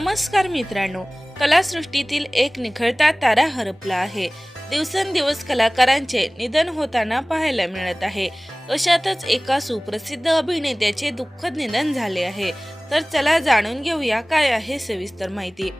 नमस्कार मित्रांनो कलासृष्टीतील एक निखळता तारा हरपला आहे. दिवसेंदिवस कलाकारांचे निधन होताना पाहायला मिळत आहे. अशातच एका सुप्रसिद्ध अभिनेत्याचे दुःखद निधन झाले आहे. तर चला जाणून घेऊया काय आहे सविस्तर माहिती.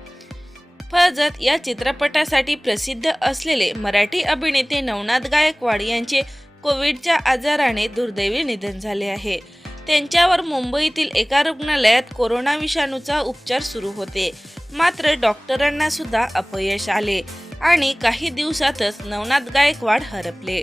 फरजत या चित्रपटासाठी प्रसिद्ध असलेले मराठी अभिनेते नवनाथ गायकवाड यांचे कोविडच्या आजाराने दुर्दैवी निधन झाले आहे. त्यांच्यावर मुंबईतील एका रुग्णालयात कोरोना विषाणूचा उपचार सुरू होते. मात्र डॉक्टरांना सुद्धा अपयश आले आणि काही दिवसातच नवनाथ गायकवाड हरपले.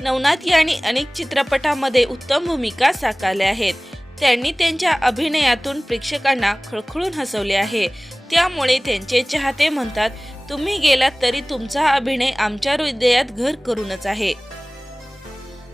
नवनाथ यांनी अनेक चित्रपटामध्ये उत्तम भूमिका साकारल्या आहेत. त्यांनी त्यांच्या अभिनयातून प्रेक्षकांना खळखळून हसवले आहे. त्यामुळे त्यांचे चाहते म्हणतात तुम्ही गेलात तरी तुमचा अभिनय आमच्या हृदयात घर करूनच आहे.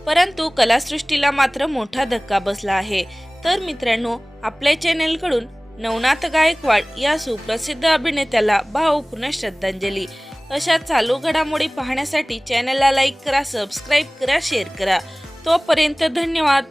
परंतु कलासृष्टीला मात्र मोठा धक्का बसला आहे. तर मित्रांनो आपल्या चॅनेलकडून नवनाथ गायकवाड या सुप्रसिद्ध अभिनेत्याला भावपूर्ण श्रद्धांजली. अशा चालू घडामोडी पाहण्यासाठी चॅनलला लाईक करा सबस्क्राईब करा शेअर करा. तोपर्यंत धन्यवाद.